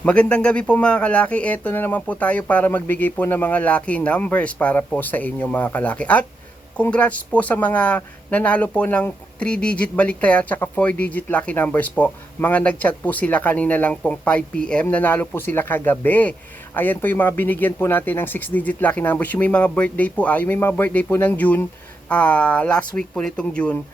Magandang gabi po mga kalaki. Ito na naman po tayo para magbigay po ng mga lucky numbers para po sa inyo mga kalaki. At congrats po sa mga nanalo po ng 3-digit baliktaya at saka 4-digit lucky numbers po. Mga nagchat po sila kanina lang pong 5pm. Nanalo po sila kagabi. Ayan po yung mga binigyan po natin ng 6-digit lucky numbers. Yung may mga birthday po, ah, yung may mga birthday po ng June, ah, last week po nitong June,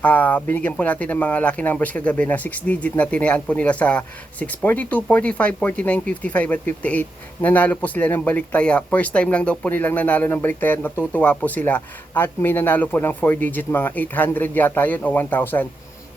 ah binigyan po natin ng mga lucky numbers kagabi na 6 digit na tinayaan po nila sa 642, 45, 49, 55 at 58. Nanalo po sila ng baliktaya. First time lang daw po nilang nanalo ng baliktaya at natutuwa po sila. At may nanalo po ng 4 digit mga 800 yata yun o 1,000.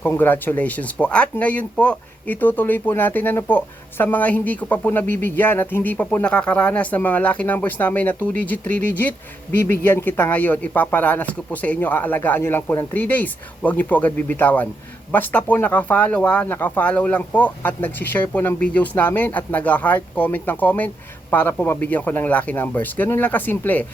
Congratulations po. At ngayon po, itutuloy po natin ano po, sa mga hindi ko pa po nabibigyan at hindi pa po nakakaranas ng mga lucky numbers namin na 2 digit, 3 digit, bibigyan kita ngayon. Ipaparanas ko po sa inyo, aalagaan nyo lang po ng 3 days. Huwag nyo po agad bibitawan. Basta po naka-follow ha, naka-follow lang po at nag-share po ng videos namin at nag-heart, comment ng comment para po mabigyan ko ng lucky numbers. Ganun lang kasimple.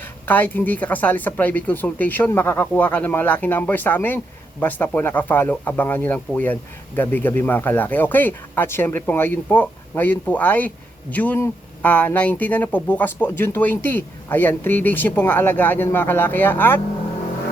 Kahit hindi ka kasali sa private consultation, makakakuha ka ng mga lucky numbers sa amin Basta po naka-follow, abangan nyo lang po yan gabi-gabi mga kalaki. Okay, at syempre po ngayon po, ngayon po ay June ah, 19, ano po, bukas po, June 20. Ayan, 3 days nyo po nga alagaan yan mga kalaki ha, at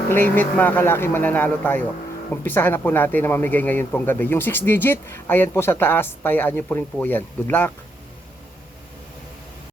claim it mga kalaki, mananalo tayo. Umpisahan na po natin na mamigay ngayon pong gabi. Yung 6 digit, ayan po sa taas, tayaan nyo po rin po yan. Good luck!